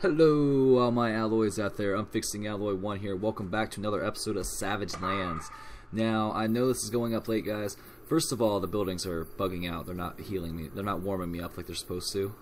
Hello, all my alloys out there. I'm Unfixing Alloy 1 here. Welcome back to another episode of Savage Lands. Now, I know this is going up late, guys. First of all, the buildings are bugging out. They're not healing me. They're not warming me up like they're supposed to.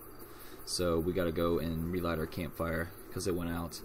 So we gotta go and relight our campfire because it went out.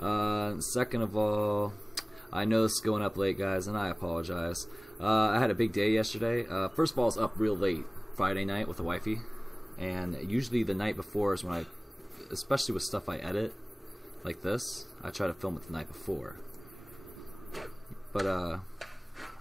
Uh, second of all, I know this is going up late, guys, and I apologize. Uh, I had a big day yesterday. Uh, first of all, I was up real late Friday night with the wifey. And usually the night before is when I especially with stuff I edit, like this, I try to film it the night before. But, uh,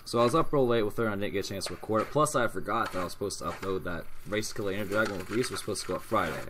so I was up real late with her and I didn't get a chance to record it. Plus, I forgot that I was supposed to upload that Race Killer Inner Dragon with Reese was supposed to go up Friday.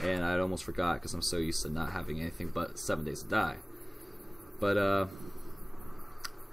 And I'd almost forgot because I'm so used to not having anything but 7 Days to Die. But, uh,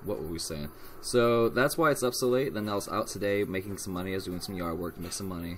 what were we saying? So that's why it's up so late. Then I was out today making some money. I was doing some yard work to make some money.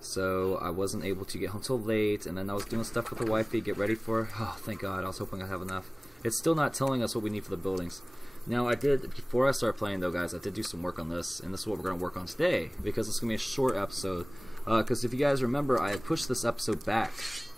So I wasn't able to get home till late, and then I was doing stuff with the wifey, get ready for. Oh, thank God! I was hoping I'd have enough. It's still not telling us what we need for the buildings. Now I did before I start playing though, guys. I did do some work on this, and this is what we're going to work on today because it's going to be a short episode. Because uh, if you guys remember, I had pushed this episode back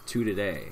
to today.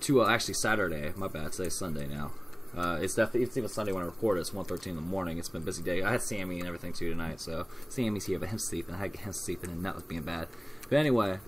To uh, actually Saturday. My bad. Today's Sunday now. Uh, it's definitely it's even Sunday when I record it. It's 1.13 in the morning. It's been a busy day. I had Sammy and everything too tonight, so Sammy's here, but him sleeping. I had him sleeping, and that was being bad. But anyway,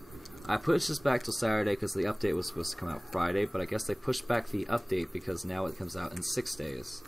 I pushed this back till Saturday because the update was supposed to come out Friday, but I guess they pushed back the update because now it comes out in six days.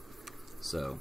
So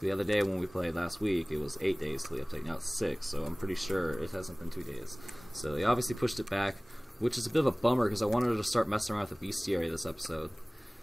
the other day when we played last week, it was eight days till the update. Now it's six, so I'm pretty sure it hasn't been two days. So they obviously pushed it back, which is a bit of a bummer because I wanted to start messing around with the bestiary this episode.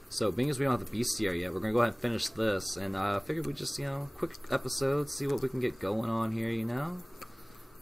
So, being as we don't have the bestiary yet, we're going to go ahead and finish this, and I uh, figured we just, you know, quick episode, see what we can get going on here, you know?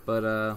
But, uh,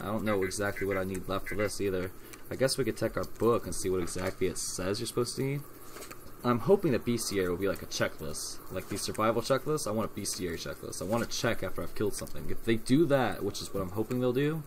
I don't know exactly what I need left for this either. I guess we could check our book and see what exactly it says you're supposed to need. I'm hoping that bestiary will be like a checklist. Like the survival checklist, I want a bestiary checklist. I want to check after I've killed something. If they do that, which is what I'm hoping they'll do,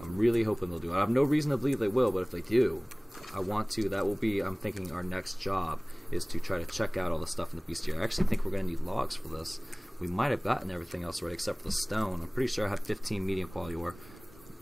I'm really hoping they'll do it. I have no reason to believe they will, but if they do, I want to. That will be, I'm thinking, our next job is to try to check out all the stuff in the bestiary. I actually think we're going to need logs for this. We might have gotten everything else right except for the stone. I'm pretty sure I have 15 medium quality ore.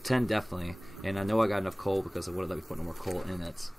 10 definitely. And I know I got enough coal because I wouldn't let me put no more coal in it.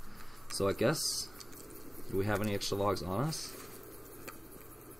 So I guess, do we have any extra logs on us?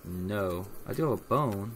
No. I do have a bone.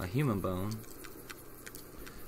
A human bone.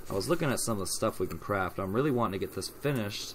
I was looking at some of the stuff we can craft. I'm really wanting to get this finished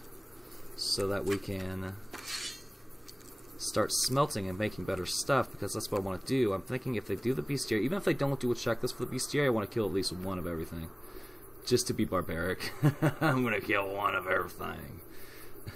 so that we can start smelting and making better stuff because that's what I want to do. I'm thinking if they do the bestiary, even if they don't do a checklist for the bestiary, I want to kill at least one of everything. Just to be barbaric. I'm going to kill one of everything.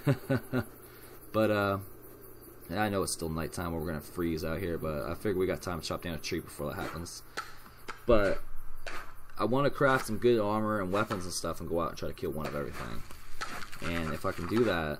but, uh, I know it's still nighttime we're going to freeze out here, but I figure we got time to chop down a tree before that happens. But, I want to craft some good armor and weapons and stuff and go out and try to kill one of everything. And if I can do that,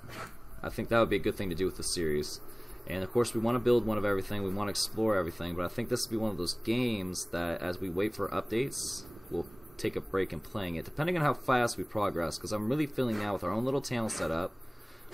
I think that would be a good thing to do with the series. And of course, we want to build one of everything, we want to explore everything, but I think this would be one of those games that as we wait for updates, we'll take a break in playing it, depending on how fast we progress, because I'm really feeling now with our own little town set up,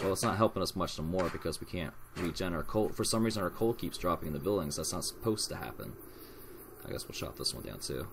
well, it's not helping us much no more because we can't regen our coal. For some reason, our coal keeps dropping in the buildings. That's not supposed to happen. I guess we'll chop this one down too.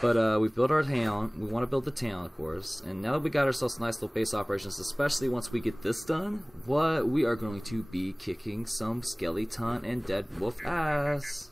But uh, we've built our town. We want to build the town, of course. And now that we got ourselves some nice little base operations, especially once we get this done, what we are going to be kicking some skeleton and dead wolf ass.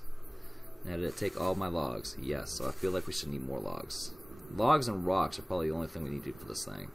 Now did it take all my logs? Yes, so I feel like we should need more logs. Logs and rocks are probably the only thing we need to do for this thing.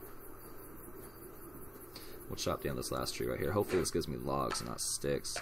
We'll chop down this last tree right here. Hopefully this gives me logs and not sticks.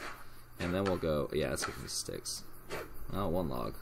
And then we'll go, yeah, it's giving me sticks. Oh, one log.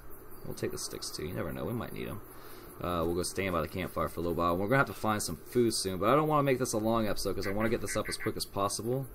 We'll take the sticks too. You never know. We might need them. Uh, we'll go stand by the campfire for a little while. We're going to have to find some food soon, but I don't want to make this a long episode because I want to get this up as quick as possible.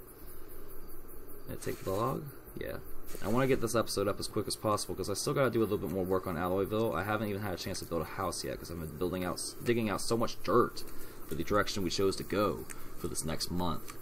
Did I take the log? Yeah. I want to get this episode up as quick as possible because I still got to do a little bit more work on Alloyville. I haven't even had a chance to build a house yet because I've been building out, digging out so much dirt for the direction we chose to go for this next month.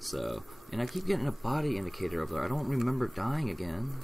So, and I keep getting a body indicator over there. I don't remember dying again.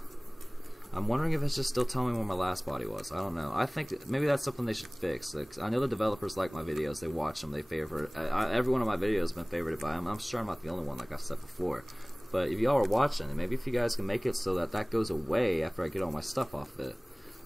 I'm wondering if it's just still telling me where my last body was. I don't know. I think maybe that's something they should fix. Like, I know the developers like my videos. They watch them. They favorite. I, every one of my videos has been favorited by them. I'm sure I'm not the only one, like I've said before. But if y'all are watching, maybe if you guys can make it so that that goes away after I get all my stuff off of it,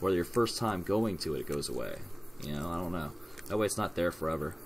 or your first time going to it, it goes away. You know, I don't know. That way it's not there forever.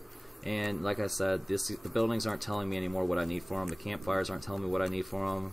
And like I said, this the buildings aren't telling me anymore what I need for them. The campfires aren't telling me what I need for them.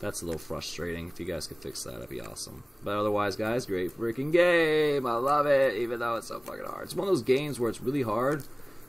That's a little frustrating. If you guys could fix that, that'd be awesome. But otherwise, guys, great freaking game. I love it, even though it's so fucking hard. It's one of those games where it's really hard,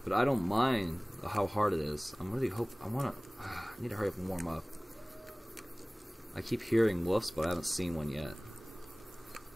but I don't mind how hard it is. I'm really hope I want to. I need to hurry up and warm up. I keep hearing wolves, but I haven't seen one yet.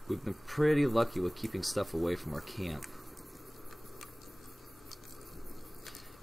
We've been pretty lucky with keeping stuff away from our camp.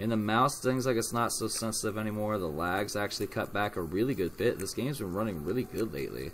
In the mouse, things like it's not so sensitive anymore. The lags actually cut back a really good bit. This game's been running really good lately.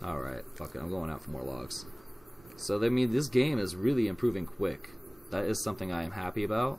Alright, fuck it. I'm going out for more logs. So, I mean, this game is really improving quick. That is something I am happy about.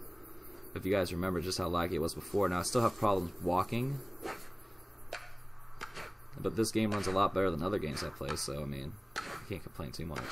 If you guys remember just how laggy it was before. Now, I still have problems walking. But this game runs a lot better than other games I play, so, I mean, I can't complain too much.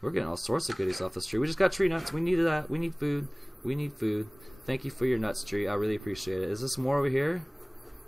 We're getting all sorts of goodies off this tree. We just got tree nuts. We needed that. We need food. We need food. Thank you for your nuts tree. I really appreciate it. Is this more over here?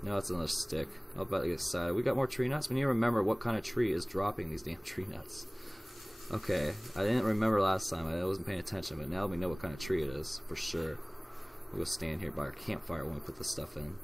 No, that's another stick. I'll about to get excited. We got more tree nuts? We need to remember what kind of tree is dropping these damn tree nuts. Okay, I didn't remember last time. I wasn't paying attention, but now we know what kind of tree it is, for sure. We'll stand here by our campfire when we put this stuff in.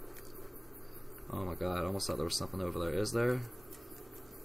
Oh my god, I almost thought there was something over there. Is there?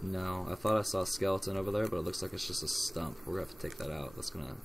No, I thought I saw a skeleton over there, but it looks like it's just a stump. We're gonna have to take that out. That's gonna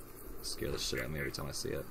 scare the shit out of me every time I see it.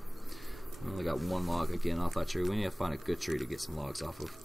I only got one log again off that tree. We need to find a good tree to get some logs off of.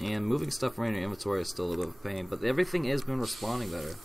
And moving stuff around your inventory is still a little bit of a pain, but everything has been responding better.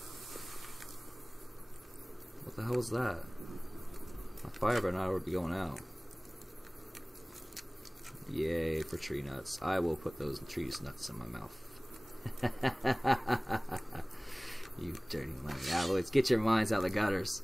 What the hell was that? My fire by now would be going out. Yay for tree nuts. I will put those tree nuts in my mouth. you dirty money alloys. Get your minds out of the gutters.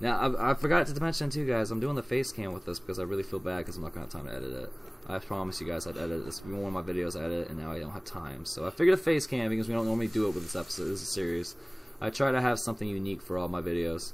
Now, I, I, forgot to mention too, guys, I'm doing the face cam with this because I really feel bad because I'm not going to have time to edit it. I promised you guys I'd edit this. One of my videos I edit, and now I don't have time. So I figured a face cam because we don't normally do it with this episode. This is a series. I try to have something unique for all my videos.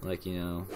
Like, you know,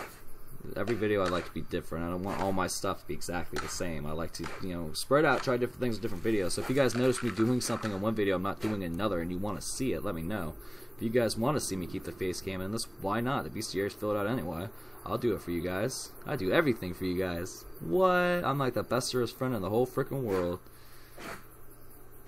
every video I like to be different. I don't want all my stuff to be exactly the same. I like to, you know, spread out, try different things different videos. So if you guys notice me doing something in one video, I'm not doing another, and you want to see it, let me know. If you guys want to see me keep the face cam in this, why not? The bestiaries fill it out anyway. I'll do it for you guys. I do everything for you guys. What? I'm like the bestest friend in the whole freaking world.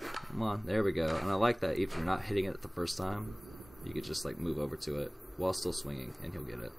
Come on, there we go. And I like that if you're not hitting it the first time, you could just like move over to it while still swinging, and he'll get it.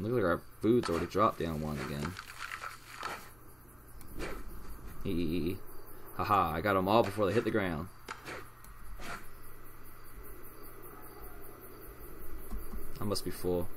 Look like our food's already dropped down one again. Hee Haha, I got them all before they hit the ground. I must be full.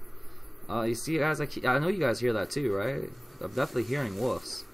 Uh, you see, guys, I, I know you guys hear that too, right? I'm definitely hearing wolves.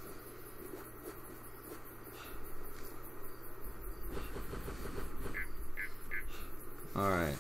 Alright.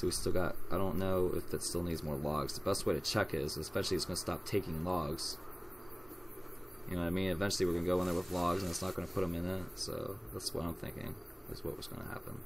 So we still got, I don't know if it still needs more logs. The best way to check is, especially it's going to stop taking logs. You know what I mean? Eventually we're going to go in there with logs and it's not going to put them in it. So that's what I'm thinking is what was going to happen.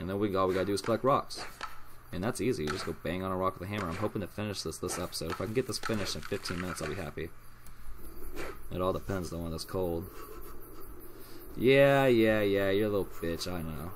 And then we all we got to do is collect rocks. And that's easy. You just go bang on a rock with a hammer. I'm hoping to finish this this episode. If I can get this finished in 15 minutes, I'll be happy. It all depends on when it's cold. Yeah, yeah, yeah, you're a little bitch, I know.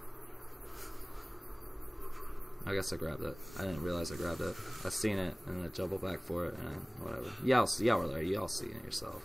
I guess I grabbed it. I didn't realize I grabbed it. I seen it and I jumbled back for it and whatever. Y'all y'all were there, y'all seeing it yourself.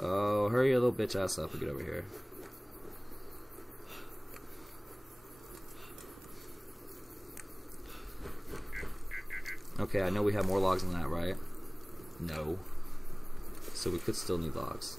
Oh, hurry your little bitch ass up and get over here. Okay, I know we have more logs than that, right? No. So we could still need logs.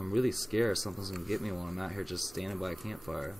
I'm really scared something's gonna get me while I'm out here just standing by a campfire.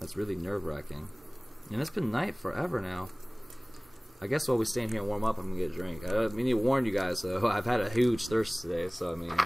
That's really nerve-wracking. And it's been night forever now. I guess while we stand here and warm up, I'm gonna get a drink. I, I mean, to warn you guys, though. I've had a huge thirst today, so I mean...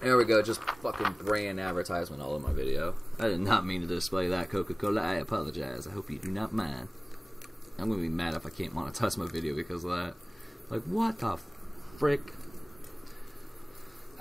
There we go, just fucking brand advertisement all in my video. I did not mean to display that Coca-Cola. I apologize. I hope you do not mind. I'm gonna be mad if I can't monetize my video because of that. Like, what the frick?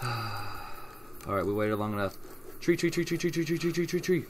Alright, we waited long enough. Tree, tree, tree, tree, tree, tree, tree, tree, tree, tree, tree.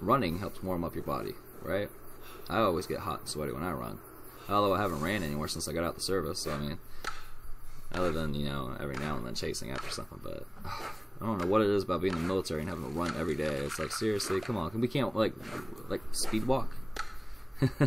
Running helps warm up your body, right? I always get hot and sweaty when I run. Although I haven't ran anymore since I got out the service, so I mean, other than you know every now and then chasing after something, but I don't know what it is about being in the military and having to run every day. It's like seriously, come on, we can't like like speed walk.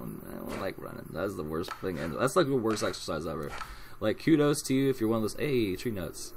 Oh, I, don't, like running. That's the worst thing. That's like the worst exercise ever. Like kudos to you if you're one of those. Hey, tree nuts.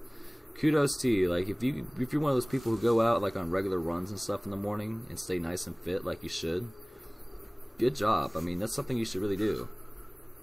Kudos to you. Like if you if you're one of those people who go out like on regular runs and stuff in the morning and stay nice and fit like you should. Good job. I mean that's something you should really do.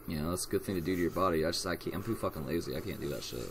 You know that's a good thing to do to your body. I just I can't. I'm too fucking lazy. I can't do that shit.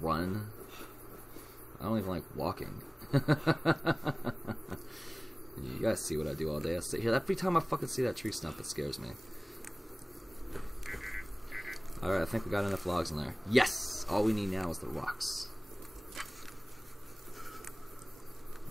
Run. I don't even like walking. You guys see what I do all day. I sit here. Every time I fucking see that tree stump, it scares me. Alright, I think we got enough logs in there. Yes! All we need now is the rocks.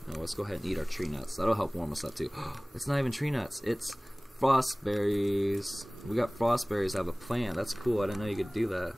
Now let's go ahead and eat our tree nuts. That'll help warm us up too. it's not even tree nuts. It's frost berries. We got frost berries out of a plant. That's cool. I didn't know you could do that.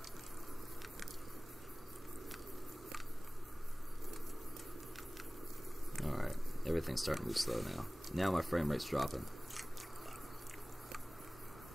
Alright everything's starting to move slow now. Now my frame rate's dropping.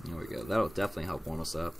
There we go. That'll definitely help warm us up.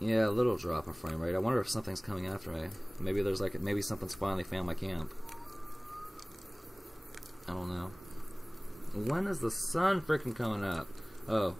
Yeah, a little drop in frame rate. I wonder if something's coming after me. Maybe there's like maybe something's finally found my camp. I don't know. When is the sun freaking coming up? Oh.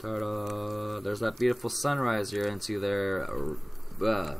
Ta-da! There's that beautiful sunrise you're into there. Uh,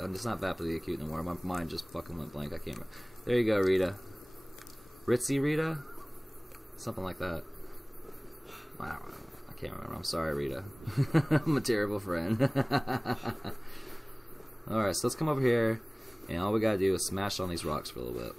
I'm just not vapidly acute anymore. My mind just fucking went blank. I can't remember. There you go, Rita. Ritzy Rita? Something like that. Wow. I can't remember. I'm sorry, Rita. I'm a terrible friend. Alright, so let's come over here, and all we gotta do is smash on these rocks for a little bit.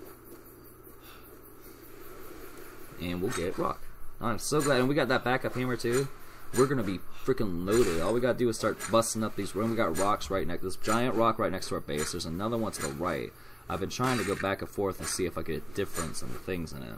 And we'll get rock. I'm so glad. And we got that backup hammer, too we're gonna be freaking loaded. All we gotta do is start busting up these rooms. We got rocks right next. This giant rock right next to our base. There's another one to the right. I've been trying to go back and forth and see if I get a difference in the things in it.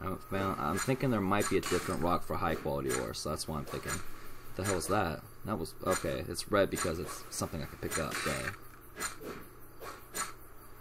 I haven't found. I'm thinking there might be a different rock for high quality ore, so that's why I'm thinking. What the hell is that? That was okay. It's red because it's something I could pick up.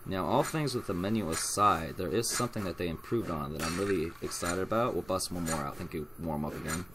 Now, all things with the menu aside, there is something that they improved on that I'm really excited about. We'll bust one more out. I think it warm up again.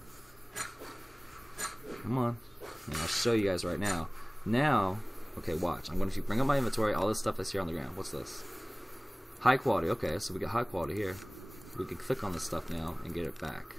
Come on. And I'll show you guys right now. Now, okay, watch. I'm going to bring up my inventory. All this stuff is here on the ground. What's this? High quality. Okay, so we got high quality here. We can click on this stuff now and get it back.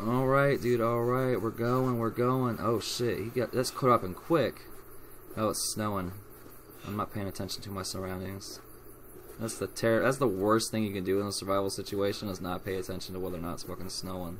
Alright, dude, alright. We're going, we're going. Oh, shit. He got, that's caught up and quick. Oh, it's snowing. I'm not paying attention to my surroundings. That's the ter that's the worst thing you can do in a survival situation is not pay attention to whether or not it's fucking snowing.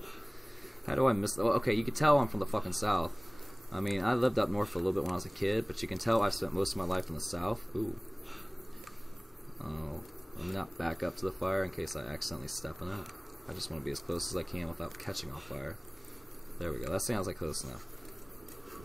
How do I miss oh, okay, you can tell I'm from the fucking south. I mean, I lived up north for a little bit when I was a kid, but you can tell I've spent most of my life in the south. Ooh. Oh, I'm not back up to the fire in case I accidentally step in it. I just want to be as close as I can without catching on fire. There we go. That sounds like close enough.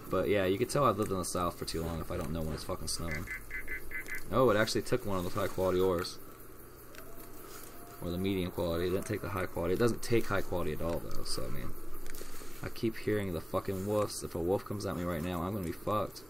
But yeah, you can tell I've lived in the south for too long if I don't know when it's fucking snowing. Oh, it actually took one of those high quality ores. Or the medium quality. It didn't take the high quality. It doesn't take high quality at all, though, so I mean. I keep hearing the fucking wolves. If a wolf comes at me right now, I'm gonna be fucked.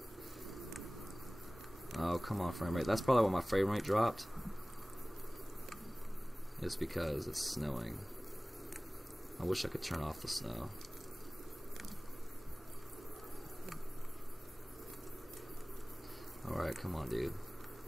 Oh, come on, frame rate. That's probably why my frame rate dropped. It's because it's snowing. I wish I could turn off the snow. Alright, come on, dude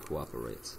cooperates.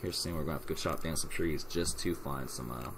Here's seeing we're gonna have to go chop down some trees just to find some uh,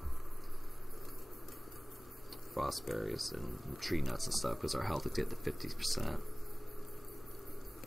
frost berries and tree nuts and stuff because our health is at the 50%.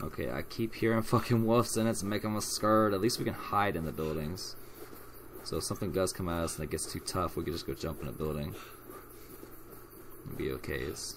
Okay, I keep hearing fucking wolves and it's making us scared. At least we can hide in the buildings. So if something does come at us and it gets too tough, we can just go jump in a building be okay. It's,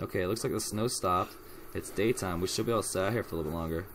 okay, it looks like the snow stopped. It's daytime. We should be able to stay out here for a little bit longer.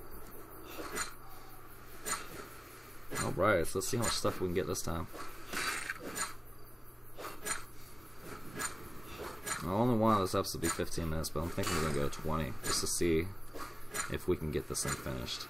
Alright, so let's see how much stuff we can get this time. I only wanted this episode to be 15 minutes, but I'm thinking we're going to go to 20, just to see if we can get this thing finished.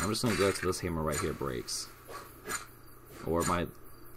I'm just going to go to this hammer right here breaks. Or my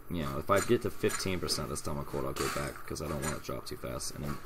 you know, if I get to 15% this time of cold, I'll go back because I don't want it to drop too fast. And then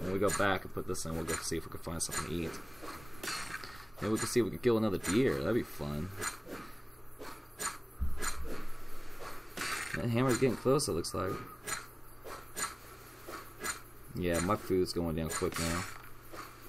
when we go back and put this in, we'll go see if we can find something to eat. Maybe we can see if we can kill another deer. That'd be fun. That hammer's getting close, it looks like. Yeah, my food's going down quick now.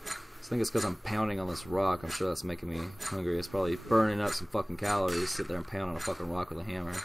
I think it's because I'm pounding on this rock. I'm sure that's making me hungry. It's probably burning up some fucking calories. Sit there and pound on a fucking rock with a hammer.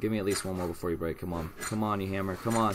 Give me at least one more before you break. Come on. Come on, you hammer. Come on.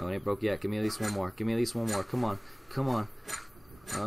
Oh, it ain't broke yet. Give me at least one more. Give me at least one more. Come on. Come on. Uh,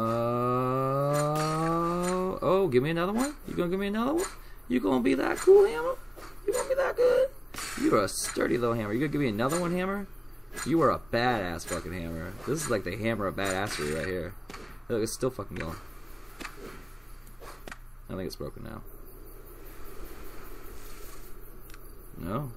oh, give me another one? You gonna give me another one? You gonna be that cool, hammer? You gonna be that good? You're a sturdy little hammer. You gonna give me another one, hammer? You are a badass fucking hammer. This is like the hammer of badassery right here. Look, it's still fucking going. I think it's broken now. No.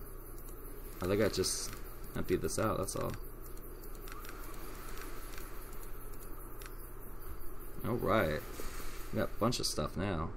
I think I just emptied this out, that's all. Alright. We got a bunch of stuff now.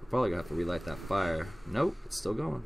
We're probably gonna have to relight that fire. Nope, it's still going.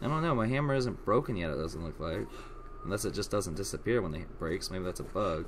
I don't know, my hammer isn't broken yet, it doesn't look like. Unless it just doesn't disappear when it breaks, maybe that's a bug.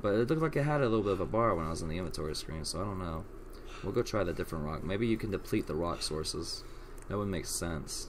But it looked like it had a little bit of a bar when I was in the inventory screen, so I don't know. We'll go try the different rock. Maybe you can deplete the rock sources. That would make sense.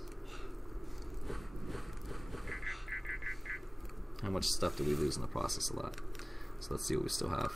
How much stuff do we lose in the process a lot? So let's see what we still have.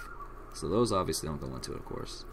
So those obviously don't go into it, of course.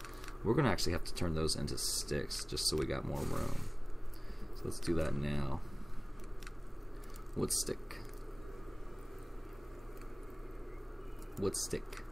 We're going to actually have to turn those into sticks, just so we got more room. So let's do that now. Wood stick. Wood stick.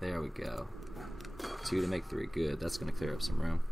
There we go. Two to make three. Good. That's going to clear up some room.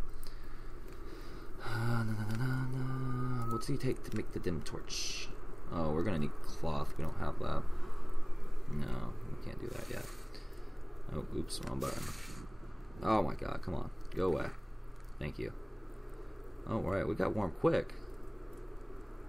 Uh, what do you take to make the dim torch? Oh, we're going to need cloth. We don't have that. No, we can't do that yet. Oh, oops, wrong button. Oh my god, come on. Go away. Thank you. Alright, we got warm quick.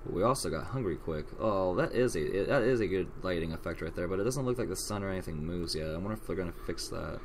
But we also got hungry quick. Oh, that is a that is a good lighting effect right there, but it doesn't look like the sun or anything moves yet. I wonder if they're gonna fix that.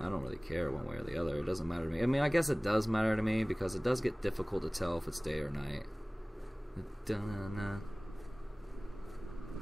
I don't really care one way or the other. It doesn't matter to me. I mean, I guess it does matter to me because it does get difficult to tell if it's day or night.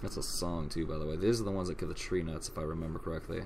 That's a song too, by the way. These are the ones that give the tree nuts, if I remember correctly.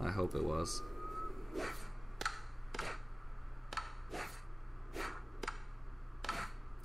I hope it was.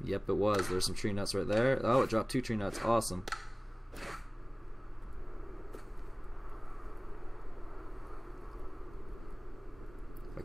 Yep, it was. There's some tree nuts right there. Oh, it dropped two tree nuts. Awesome.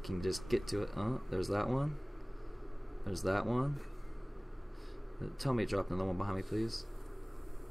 Can just get to it. Oh, there's that one. There's that one. Tell me it dropped another one behind me, please.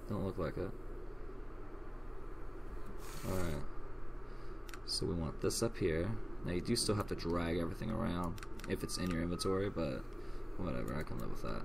Don't look like it. Alright. So we want this up here. Now you do still have to drag everything around if it's in your inventory, but whatever, I can live with that.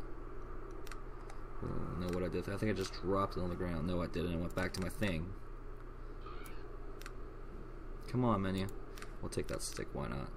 know what I did? I think I just dropped it on the ground. No, I didn't. I went back to my thing. Come on, menu. We'll take that stick, why not?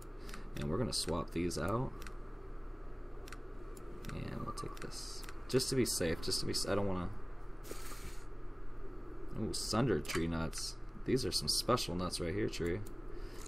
And we're going to swap these out. And we'll take this. Just to be safe, just to be... I don't want to... Ooh, sundered tree nuts. These are some special nuts right here, tree.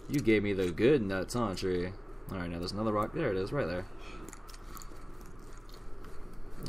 You gave me the good nuts, huh, tree? Alright, now there's another rock. There it is, right there.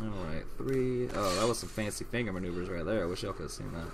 Alright, three. Oh, that was some fancy finger maneuvers right there. I wish y'all could have seen that.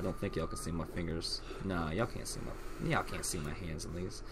I don't think y'all can see my fingers. Nah, y'all can't see my y'all can't see my hands in these.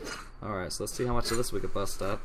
Alright, so let's see how much of this we can bust up.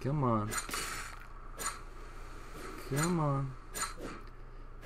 Come on. Come on.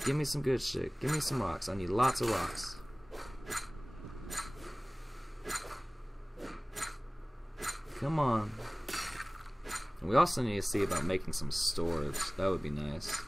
Give me some good shit. Give me some rocks. I need lots of rocks. Come on. And we also need to see about making some storage. That would be nice.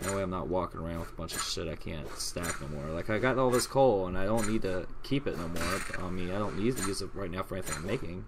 That way I'm not walking around with a bunch of shit I can't stack no more. Like, I got all this coal, and I don't need to keep it no more. I mean, I don't need to use it right now for anything I'm making.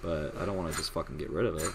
But I don't want to just fucking get rid of it.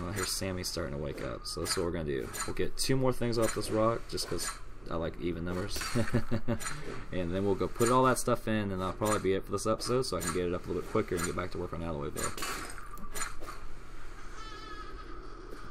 Well, here's Sammy starting to wake up. So that's what we're going to do. We'll get two more things off this rock, just because I like even numbers. and then we'll go put all that stuff in, and that'll probably be it for this episode, so I can get it up a little bit quicker and get back to work on Alloyville.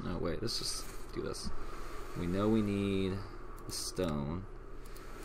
No, wait, let's just do this. We know we need the stone.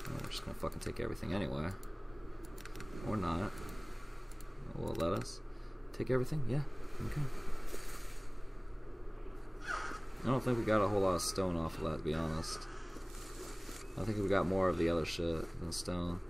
Oh, we're just gonna fucking take everything anyway. Or not. Will it let us? Take everything? Yeah. Okay. I don't think we got a whole lot of stone off of that, to be honest. I think we got more of the other shit than stone.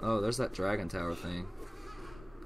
Oh, there's that dragon tower thing.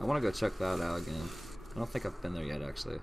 I want to go check that out again. I don't think I've been there yet, actually.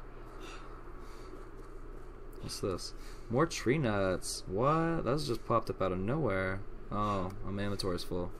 What's this? More tree nuts. What? That's just popped up out of nowhere. Oh, my inventory's full.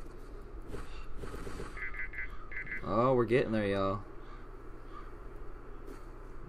Oh, we're getting there, y'all.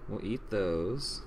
We'll eat those.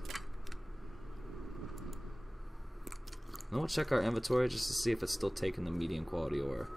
Then we'll check our inventory just to see if it's still taking the medium quality ore.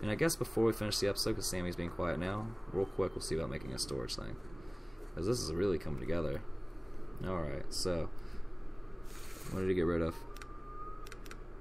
And I guess before we finish the episode, because Sammy's being quiet now, real quick we'll see about making a storage thing. Because this is really coming together. Alright, so what did it get rid of?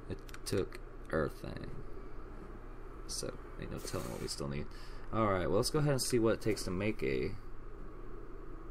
It took earth thing. So, ain't no telling what we still need. Alright, well let's go ahead and see what it takes to make a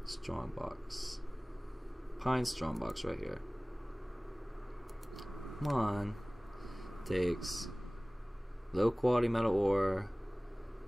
strong box. Pine strong box right here. Come on. Takes low quality metal ore,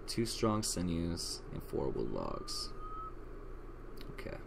two strong sinews, and four wood logs. Okay.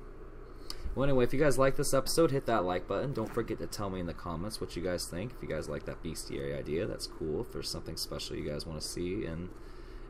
Well, anyway, if you guys like this episode, hit that like button. Don't forget to tell me in the comments what you guys think. If you guys like that bestiary idea, that's cool. If there's something special you guys want to see in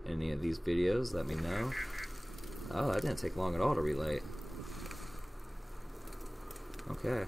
any of these videos, let me know. Oh, that didn't take long at all to relate. Okay.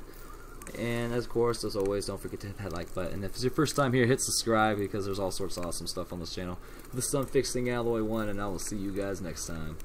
And of course, as always, don't forget to hit that like button. If it's your first time here, hit subscribe because there's all sorts of awesome stuff on this channel. The Sun Fixing Alloy 1, and I will see you guys next time.